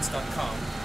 Fluency, fluentin3months.com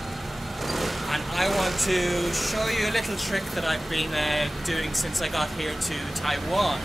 and I want to show you a little trick that I've been uh, doing since I got here to Taiwan.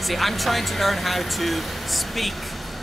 See, I'm trying to learn how to speak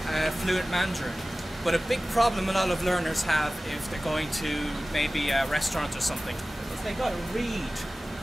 uh, fluent Mandarin, but a big problem a lot of learners have if they're going to maybe a restaurant or something is they got to read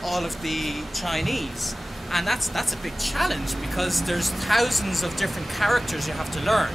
all of the Chinese. And that's that's a big challenge because there's thousands of different characters you have to learn.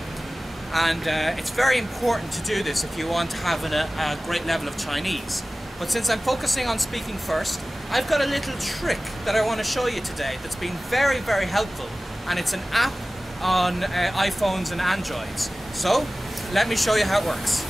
And uh, it's very important to do this if you want to have an, a, a great level of Chinese. But since I'm focusing on speaking first, I've got a little trick that I want to show you today that's been very, very helpful. And it's an app on uh, iPhones and Androids. So, let me show you how it works.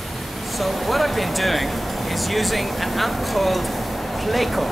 So what I've been doing is using an app called Pleco.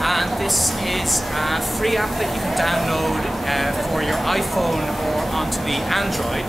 And this is a free app that you can download uh, for your iPhone or onto the Android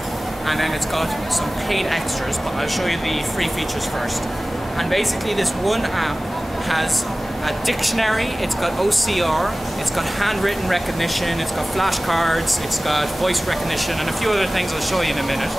and then it's got some paid extras, but I'll show you the free features first. And basically this one app has a dictionary, it's got OCR, it's got handwritten recognition, it's got flashcards, it's got voice recognition, and a few other things I'll show you in a minute.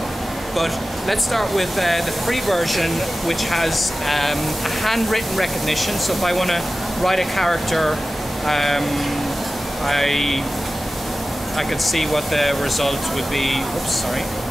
But let's start with uh, the free version, which has um, a handwritten recognition. So if I want to write a character, um, I I could see what the result would be. Oops, sorry.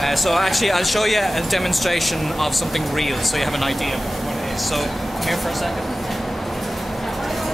Uh, so actually, I'll show you a demonstration of something real, so you have an idea of what it is. So come here for a second.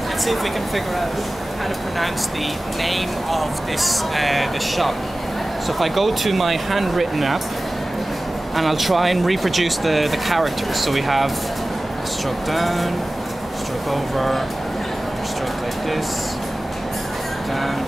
Let's see if we can figure out how to pronounce the name of this uh, this shop. So if I go to my handwritten app, and I'll try and reproduce the the characters. So we have stroke down, stroke over, stroke like this, down.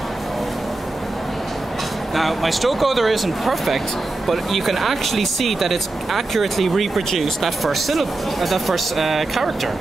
Now, my stroke order isn't perfect, but you can actually see that it's accurately reproduced that first syllable, uh, that first uh, character.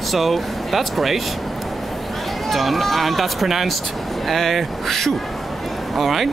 So that's great. Done, and that's pronounced uh, shu. All right,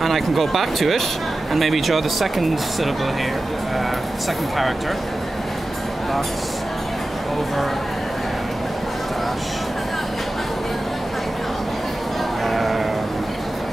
and I can go back to it and maybe draw the second syllable here, uh, second character. Box over dash.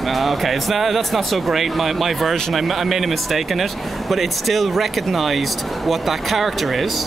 Uh, okay, it's not, that's not so great, my, my version. I, I made a mistake in it, but it still recognized what that character is,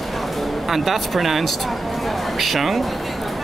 and that's pronounced Sheng.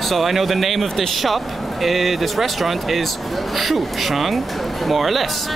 So I know the name of this shop, uh, this restaurant, is Shu Sheng, more or less.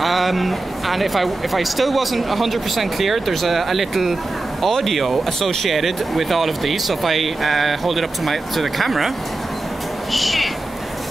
Um, and if I if I still wasn't 100% clear, there's a, a, little audio associated with all of these. So if I uh, hold it up to my to the camera,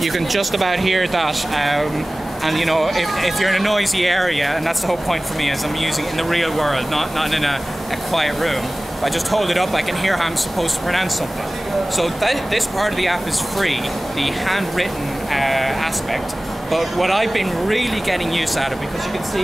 you can just about hear that. Um, and you know, if, if, you're in a noisy area, and that's the whole point for me, is I'm using it in the real world, not not in a, a quiet room. If I just hold it up, I can hear how I'm supposed to pronounce something. So this part of the app is free, the handwritten uh, aspect. But what I've been really getting used out of, because you can see,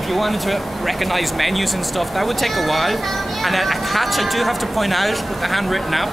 if you wanted to recognize menus and stuff, that would take a while. And a, a catch I do have to point out with the handwritten app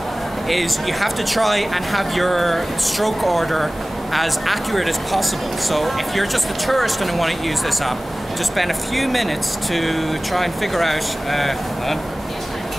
is you have to try and have your stroke order as accurate as possible. So if you're just a tourist and want to use this app, just spend a few minutes to try and figure out, uh,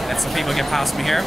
let some people get past me here,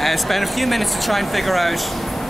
uh, spend a few minutes to try and figure out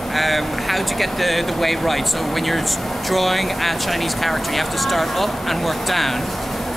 um, how to get the, the way right. So when you're drawing a Chinese character, you have to start up and work down,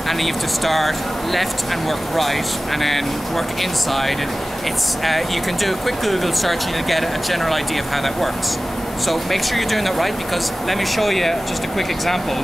and then you have to start left and work right, and then work inside. And it's uh, you can do a quick Google search and you'll get a general idea of how that works. So make sure you're doing that right because let me show you just a quick example.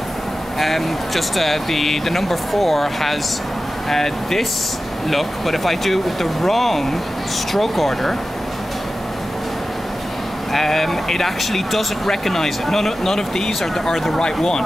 Um, just uh, the, the number four has uh, this look, but if I do it with the wrong stroke order, um, it actually doesn't recognize it. None of, none of these are the, are the right one.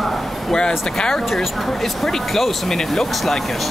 Whereas the character is, pr is pretty close. I mean, it looks like it,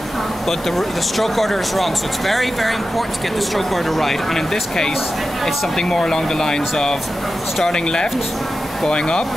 but the, the stroke order is wrong. So it's very, very important to get the stroke order right. And in this case, it's something more along the lines of starting left, going up,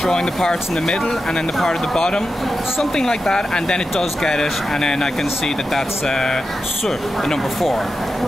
drawing the parts in the middle and then the part at the bottom, something like that, and then it does get it, and then I can see that that's uh, the number four.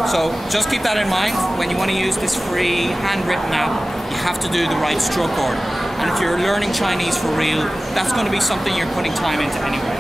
So just keep that in mind when you want to use this free handwritten app. You have to do the right stroke order, and if you're learning Chinese for real, that's going to be something you're putting time into anyway.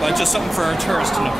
But just something for a tourist to know.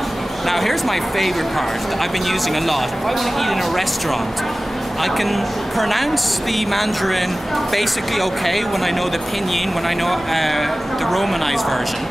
Now here's my favorite part that I've been using a lot. If I want to eat in a restaurant I can pronounce the Mandarin basically okay when I know the pinyin, when I know uh, the Romanized version.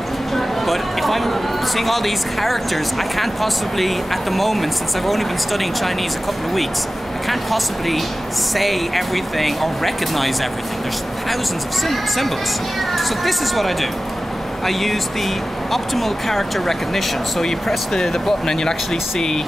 But if I'm seeing all these characters, I can't possibly, at the moment, since I've only been studying Chinese a couple of weeks, I can't possibly say everything or recognize everything. There's thousands of symbols. So this is what I do. I use the optimal character recognition. So you press the, the button and you'll actually see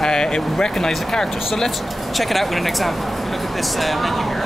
uh, it will recognize the characters. So let's check it out with an example. Look at this uh, menu here.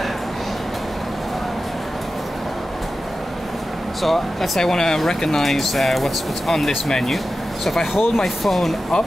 So let's say I want to recognize uh, what's, what's on this menu. So if I hold my phone up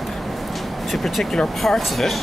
to particular parts of it,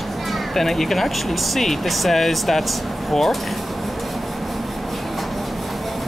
then you can actually see this says that's pork,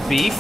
beef,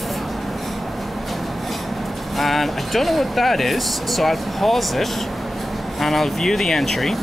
and I don't know what that is, so I'll pause it and I'll view the entry.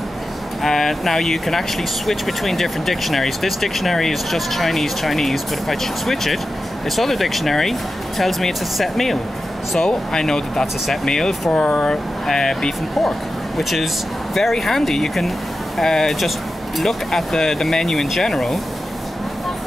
Uh, now you can actually switch between different dictionaries. This dictionary is just Chinese Chinese, but if I switch it, this other dictionary tells me it's a set meal. So I know that that's a set meal for uh, beef and pork, which is very handy. You can uh, just look at the, the menu in general,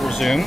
resume,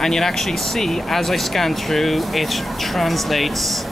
and you'll actually see as I scan through, it translates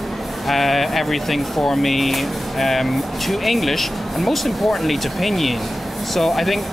uh, everything for me um, to English and most importantly to Pinyin. So I think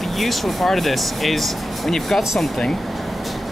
the useful part of this is when you've got something,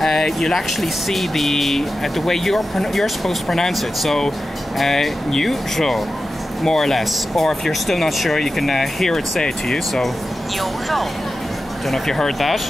uh, you'll actually see the uh, the way you're you're supposed to pronounce it. So, uh, New Zhou, more or less. Or if you're still not sure, you can uh, hear it say it to you. So, Don't know if you heard that.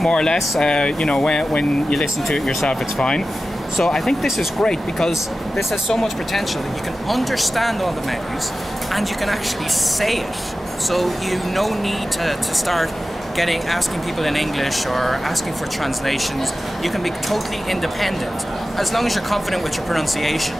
More or less, uh, you know, when, when you listen to it yourself, it's fine. So I think this is great because this has so much potential that you can understand all the menus and you can actually say it. So you no need to, to start getting asking people in English or asking for translations. You can be totally independent as long as you're confident with your pronunciation.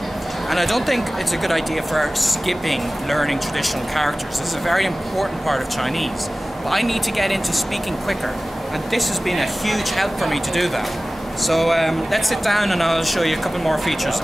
And I don't think it's a good idea for skipping learning traditional characters. This is a very important part of Chinese. But I need to get into speaking quicker, and this has been a huge help for me to do that. So um, let's sit down and I'll show you a couple more features.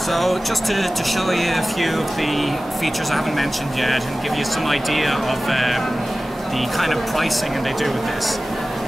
So just to, to show you a few of the features I haven't mentioned yet and give you some idea of um, the kind of pricing and they do with this.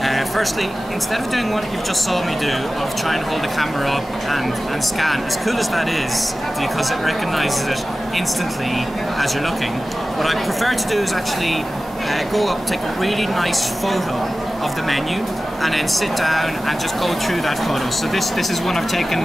Uh, firstly, instead of doing what you've just saw me do, of trying to hold the camera up and, and scan, as cool as that is, because it recognizes it instantly as you're looking, what I prefer to do is actually uh, go up, take a really nice photo of the menu, and then sit down and just go through that photo. So this this is one I've taken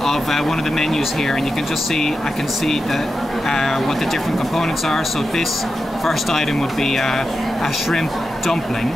of uh, one of the menus here, and you can just see I can see the, uh, what the different components are. So this first item would be uh, a shrimp dumpling,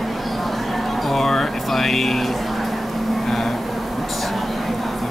or if I, uh,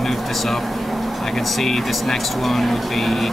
move this up, I can see this next one would be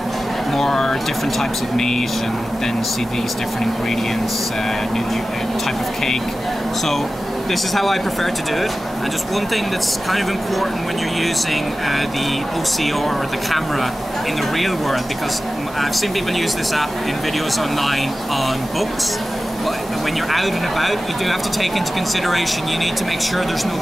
more different types of meat and then see these different ingredients, uh, new, uh, type of cake. So this is how I prefer to do it. And just one thing that's kind of important when you're using uh, the OCR or the camera in the real world, because I've seen people use this app in videos online on books. But when you're out and about, you do have to take into consideration you need to make sure there's no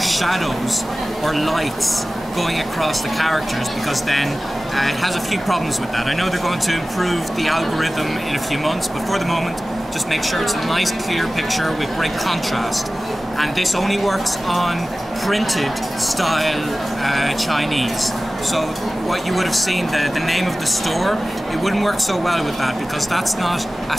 shadows or lights going across the characters because then uh, it has a few problems with that. I know they're going to improve the algorithm in a few months, but for the moment, just make sure it's a nice clear picture with great contrast. And this only works on printed style uh, Chinese. So what you would have seen, the, the name of the store, it wouldn't work so well with that because that's not a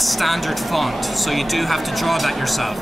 standard font. So you do have to draw that yourself.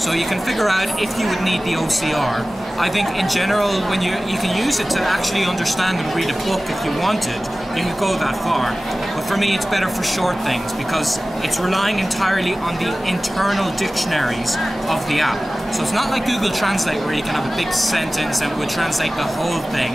So you can figure out if you would need the OCR. I think in general, when you you can use it to actually understand and read a book if you wanted, you can go that far. But for me, it's better for short things because it's relying entirely on the internal dictionaries of the app. So it's not like Google Translate where you can have a big sentence and it would translate the whole thing.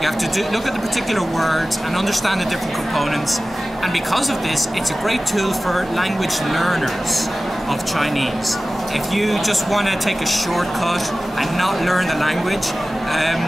You have to do, look at the particular words and understand the different components. And because of this, it's a great tool for language learners of Chinese if you just want to take a shortcut and not learn the language, um,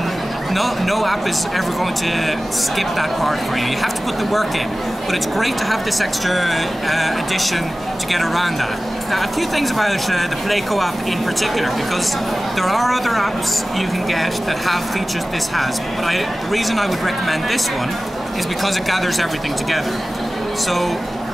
no, no app is ever going to skip that part for you. You have to put the work in. But it's great to have this extra uh, addition to get around that. Now, a few things about uh, the Pleco app in particular, because there are other apps you can get that have features this has. But I, the reason I would recommend this one is because it gathers everything together. So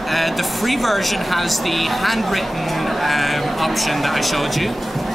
uh, the free version has the handwritten um, option that I showed you,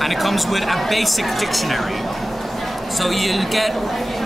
and it comes with a basic dictionary. So you'll get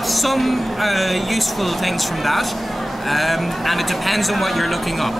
some uh, useful things from that. um, and it depends on what you're looking up.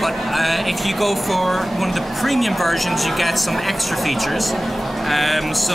But uh, if you go for one of the premium versions, you get some extra features. Um, so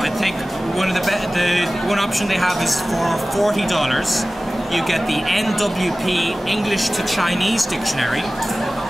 I think one of the the one option they have is for forty dollars. You get the NWP English to Chinese dictionary.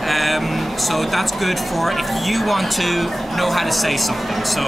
Um, so that's good for if you want to know how to say something. So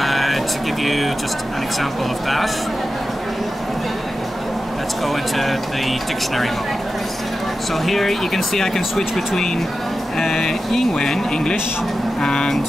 uh, to give you just an example of that, let's go into the dictionary mode. So here you can see I can switch between uh, Yingwen, English, and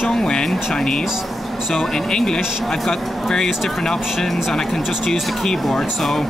Zhongwen, Chinese. So in English, I've got various different options and I can just use the keyboard. So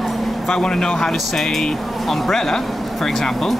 if I want to know how to say umbrella, for example,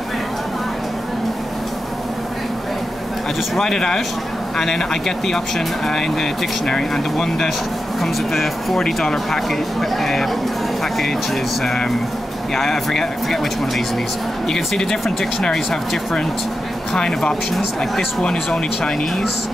I just write it out and then I get the option uh, in the dictionary and the one that comes with the $40 package, uh, package is um, yeah, I forget I forget which one of these is. You can see the different dictionaries have different kind of options. Like this one is only Chinese,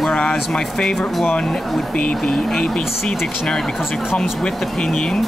whereas my favorite one would be the ABC dictionary because it comes with the pinyin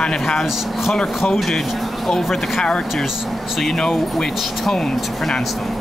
and it has color coded over the characters so you know which tone to pronounce them.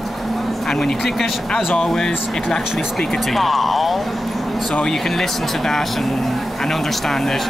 And when you click it, as always, it'll actually speak it to you. So you can listen to that and, and understand it.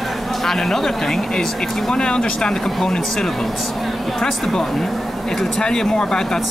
And another thing is if you want to understand the component syllables, you press the button, it'll tell you more about that,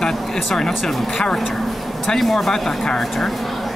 that uh, sorry, not syllable, character. It'll tell you more about that character.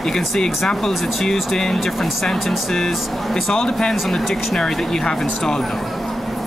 You can see examples it's used in, different sentences. This all depends on the dictionary that you have installed though.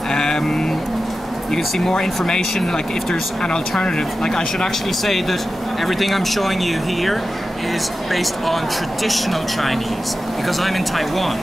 Um, you can see more information like if there's an alternative. Like I should actually say that everything I'm showing you here is based on traditional Chinese because I'm in Taiwan.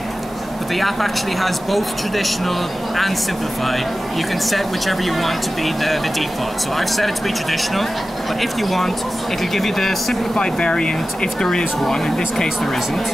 But the app actually has both traditional and simplified. You can set whichever you want to be the, the default. So I've set it to be traditional but if you want it'll give you the simplified variant if there is one. In this case there isn't.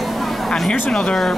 And here's another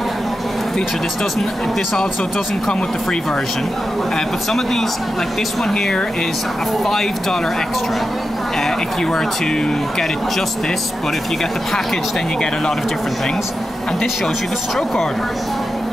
feature. This doesn't. This also doesn't come with the free version, uh, but some of these, like this one here, is a five dollar extra uh, if you were to get it just this. But if you get the package, then you get a lot of different things. And this shows you the stroke order.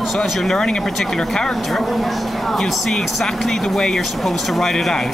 So as you're learning a particular character, you'll see exactly the way you're supposed to write it out,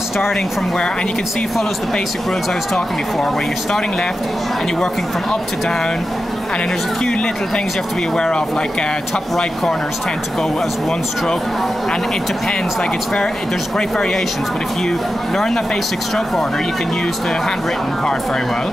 starting from where, and you can see it follows the basic rules I was talking before, where you're starting left and you're working from up to down, and then there's a few little things you have to be aware of, like uh, top right corners tend to go as one stroke, and it depends. Like it's very, there's great variations, but if you learn that basic stroke order, you can use the handwritten part very well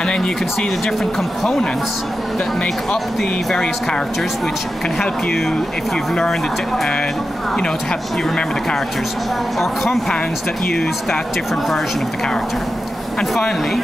and then you can see the different components that make up the various characters, which can help you if you've learned, the, uh, you know, to help you remember the characters, or compounds that use that different version of the character. And finally,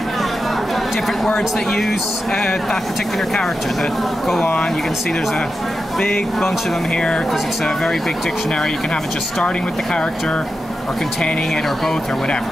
different words that use uh, that particular character that go on. You can see there's a big bunch of them here because it's a very big dictionary. You can have it just starting with the character or containing it or both or whatever.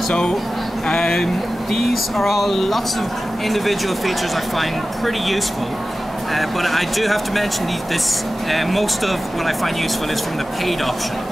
So um, these are all lots of individual features I find pretty useful. Uh, but I do have to mention this, uh, most of what I find useful is from the paid option.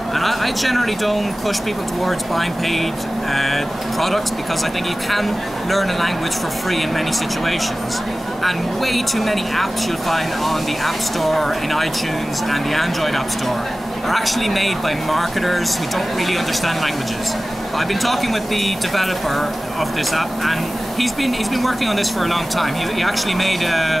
And I, I generally don't push people towards buying paid uh, products because I think you can learn a language for free in many situations. And way too many apps you'll find on the App Store, in iTunes, and the Android App Store are actually made by marketers who don't really understand languages. I've been talking with the developer of this app, and he's been he's been working on this for a long time. He, he actually made a,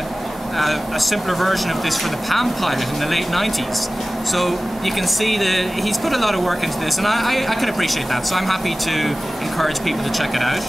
a, a, simpler version of this for the Palm Pilot in the late 90s. So you can see that he's put a lot of work into this, and I, I, I can appreciate that. So I'm happy to encourage people to check it out.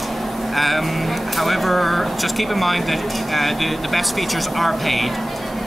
Um, however, just keep in mind that uh, the, the best features are paid,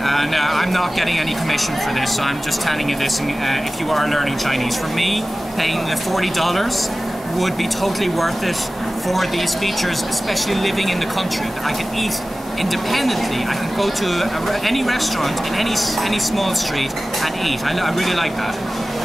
and uh, I'm not getting any commission for this, so I'm just telling you this uh, if you are learning Chinese. For me, paying the $40 would be totally worth it for these features, especially living in the country. That I can eat independently. I can go to a, any restaurant in any any small street and eat. I, I really like that.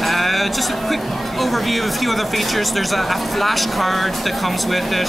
Uh, just a quick overview of a few other features. There's a, a flash card that comes with it.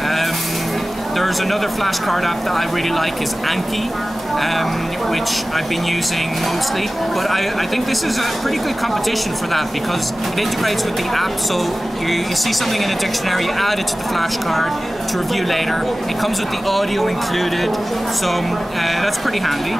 Um, There's another flashcard app that I really like is Anki, um, which I've been using mostly. But I, I, think this is a pretty good competition for that because it integrates with the app. So you, you see something in a dictionary, you add it to the flashcard to review later. It comes with the audio included, so uh, that's pretty handy.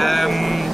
Um,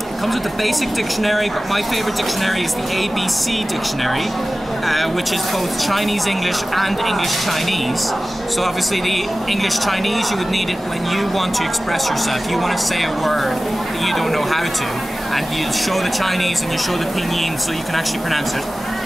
it comes with the basic dictionary, but my favorite dictionary is the ABC dictionary, uh, which is both Chinese English and English Chinese. So obviously the English Chinese you would need it when you want to express yourself. You want to say a word that you don't know how to, and you show the Chinese and you show the pinyin so you can actually pronounce it.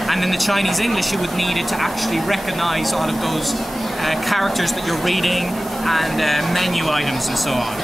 And in the Chinese English you would need it to actually recognize all of those uh, characters that you're reading and uh, menu items and so on.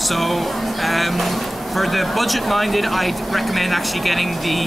So um, for the budget-minded, I'd recommend actually getting the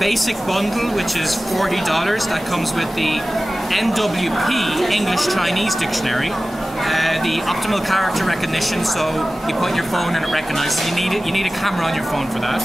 basic bundle, which is $40. That comes with the NWP English Chinese Dictionary, uh, the optimal character recognition, so you put your phone and it recognizes. You need it. You need a camera on your phone for that.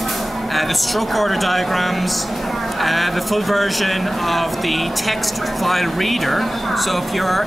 Uh, the stroke order diagrams, uh, the full version of the text file reader. So if you're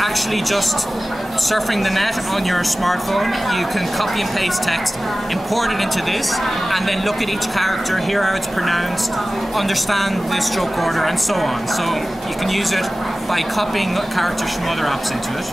actually just surfing the net on your smartphone, you can copy and paste text, import it into this, and then look at each character, hear how it's pronounced, understand the stroke order, and so on. So you can use it by copying characters from other apps into it.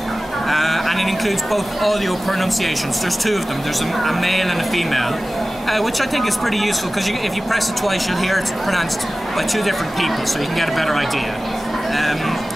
Uh, and it includes both audio pronunciations. There's two of them. There's a, a male and a female, uh, which I think is pretty useful because if you press it twice, you'll hear it pronounced by two different people, so you can get a better idea. Um,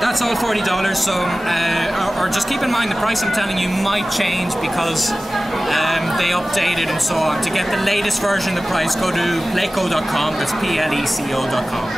that's all $40, so, uh, or, or, just keep in mind the price I'm telling you might change because um, they updated and so on. To get the latest version of the price, go to pleco.com, that's P-L-E-C-O.com.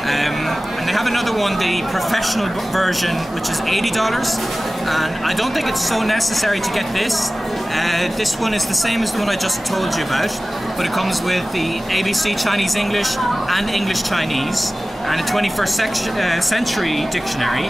Um, and they have another one, the professional version, which is $80. And I don't think it's so necessary to get this. Uh, this one is the same as the one I just told you about, but it comes with the ABC Chinese English and English Chinese and a 21st uh, century dictionary.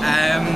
Um,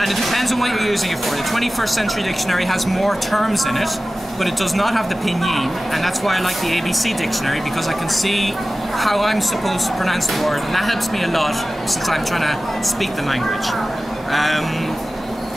and it depends on what you're using it for. The 21st century dictionary has more terms in it, but it does not have the pinyin, and that's why I like the ABC dictionary because I can see how I'm supposed to pronounce the word, and that helps me a lot since I'm trying to speak the language. Um,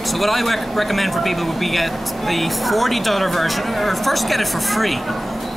so what I rec recommend for people would be get the $40 version, or first get it for free,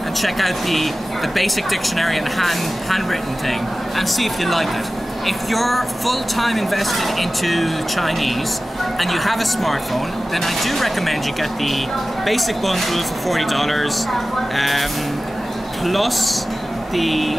and check out the, the basic dictionary and hand handwritten thing and see if you like it. If you're full-time invested into Chinese and you have a smartphone, then I do recommend you get the basic bundle for $40 um, plus the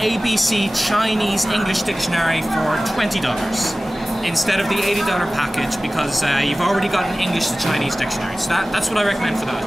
ABC Chinese English Dictionary for $20 instead of the $80 package because uh, you've already got an English to Chinese dictionary. So that, that's what I recommend for that.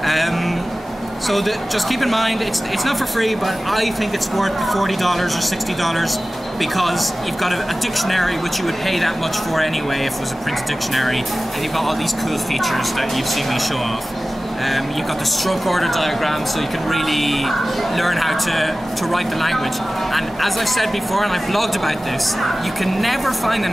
Um, so the, just keep in mind, it's it's not for free, but I think it's worth the forty dollars or sixty dollars because you've got a, a, dictionary which you would pay that much for anyway if it was a printed dictionary, and you've got all these cool features that you've seen me show off. Um, you've got the stroke order diagram so you can really learn how to, to write the language. And as I've said before, and I've blogged about this, you can never find an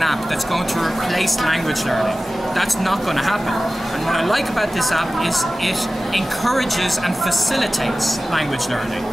app that's going to replace language learning. That's not going to happen. And what I like about this app is it encourages and facilitates language learning.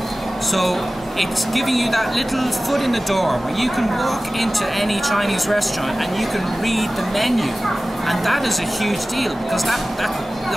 So it's giving you that little foot in the door where you can walk into any Chinese restaurant and you can read the menu. And that is a huge deal because that, that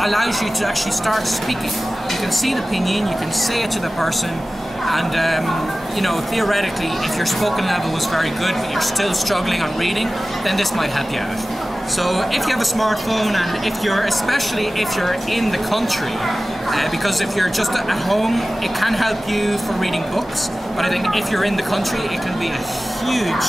allows you to actually start speaking. You can see the pinyin, you can say it to the person, and um, you know, theoretically, if your spoken level was very good but you're still struggling on reading, then this might help you out. So if you have a smartphone and if you're, especially if you're in the country, uh, because if you're just at home, it can help you for reading books, but I think if you're in the country, it can be a huge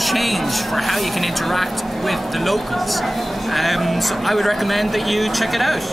change for how you can interact with the locals. Um, so I would recommend that you check it out.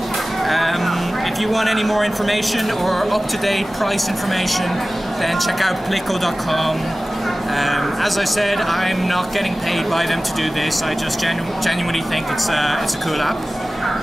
Um, if you want any more information or up-to-date price information, then check out pleco.com um, as I said, I'm not getting paid by them to do this. I just genu genuinely think it's a, it's a cool app.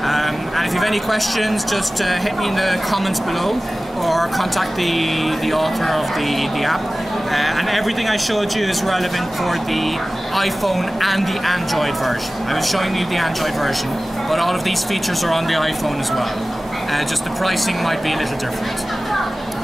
Um, and if you have any questions, just uh, hit me in the comments below or contact the, the author of the, the app. Uh, and everything I showed you is relevant for the iPhone and the Android version. I was showing you the Android version, but all of these features are on the iPhone as well. Uh, just the pricing might be a little different.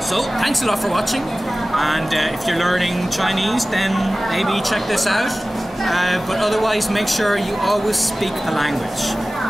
So, thanks a lot for watching. And uh, if you're learning Chinese, then maybe check this out. uh, but otherwise make sure you always speak the language.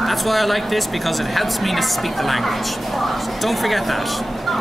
That's why I like this because it helps me to speak the language. So don't forget that.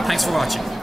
Thanks for watching.